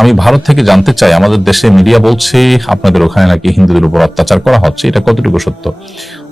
আমি ভারত থেকে জানতে চাই, আমাদের দেশে মিডিয়া বলছে আপনাদের ওখানে নাকি হিন্দুদের উপর অত্যাচার করা হচ্ছে, এটা কতটুকু সত্য?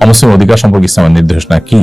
অমুসলিম অধিকার সম্পর্কে ইসলামের নির্দেশনা কি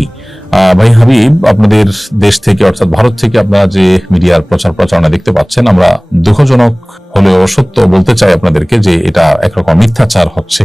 ভাই হাবিব, আপনাদের দেশ থেকে, অর্থাৎ ভারত থেকে আপনারা যে মিডিয়ার প্রচার প্রচারণা দেখতে পাচ্ছেন, আমরা দুঃখজনক হলেও সত্য বলতে চাই আপনাদেরকে যে এটা একরকম মিথ্যাচার হচ্ছে।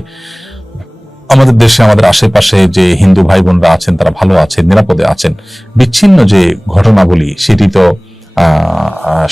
আমাদের দেশে, আমাদের আশেপাশে যে হিন্দু ভাই বোনরা আছেন, তারা ভালো আছেন, নিরাপদে আছেন। বিচ্ছিন্ন যে ঘটনাবলী, সেটি তো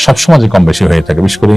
সব সমাজে কম বেশি হয়ে থাকে। বিশেষ করে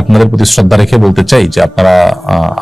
আপনাদের প্রতি শ্রদ্ধা রেখে বলতে চাই যে আপনারা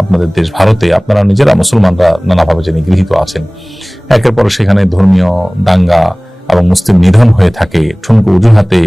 আপনাদের দেশ ভারতে আপনারা নিজেরা মুসলমানরা নানাভাবে যে নিগৃহীত আছেন। একের পর সেখানে ধর্মীয় দাঙ্গা এবং মুসলিম নিধন হয়ে থাকে, ঠুনকু অজুহাতে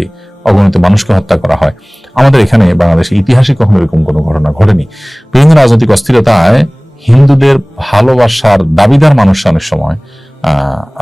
অগণিত মানুষকে হত্যা করা হয়। আমাদের এখানে বাংলাদেশে ইতিহাসে কখনো এরকম কোনো ঘটনা ঘটেনি। বিভিন্ন রাজনৈতিক অস্থিরতায় হিন্দুদের ভালোবাসার দাবিদার মানুষ অনেক সময়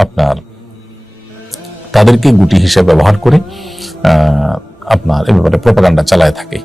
আপনার তাদেরকে গুটি হিসেবে ব্যবহার করে আপনার এ ব্যাপারে প্রপাগান্ডা চালায় থাকে।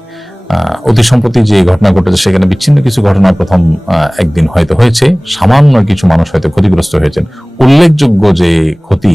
অতি সম্প্রতি যে ঘটনা ঘটেছে, সেখানে বিচ্ছিন্ন কিছু ঘটনা প্রথম একদিন হয়তো হয়েছে। সামান্য কিছু মানুষ হয়তো ক্ষতিগ্রস্ত হয়েছেন। উল্লেখযোগ্য যে ক্ষতি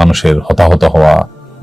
মানুষের হতাহত হওয়া,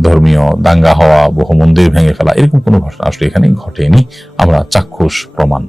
ধর্মীয় দাঙ্গা হওয়া, বহু মন্দির ভেঙে ফেলা, এরকম কোনো ঘটনা আসলে এখানে ঘটেনি। আমরা চাক্ষুষ প্রমাণ।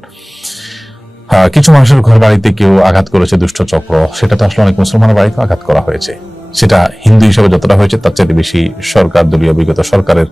কিছু মানুষের ঘর বাড়িতে কেউ আঘাত করেছে দুষ্ট চক্র, সেটা তো আসলে অনেক মুসলমানের বাড়িতে আঘাত করা হয়েছে। সেটা হিন্দু হিসাবে যতটা হয়েছে, তার চাইতে বেশি সরকার, দলীয় বিগত সরকারের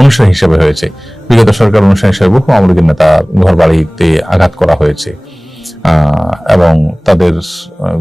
অনুসারী হিসেবে হয়েছে। বিগত সরকার অনুসারী হিসেবে বহু আমলিক নেতা ঘর বাড়িতে আঘাত করা হয়েছে এবং তাদের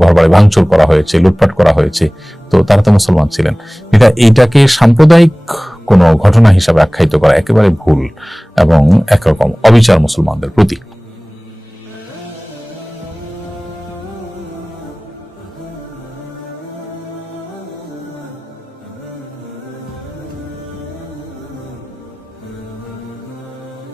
ঘর বাড়ি ভাঙচুর করা হয়েছে, লুটপাট করা হয়েছে। তো তারা তো মুসলমান ছিলেন। এটা এইটাকে সাম্প্রদায়িক কোনো ঘটনা হিসাবে আখ্যায়িত করা একেবারে ভুল এবং একরকম অবিচার মুসলমানদের প্রতি।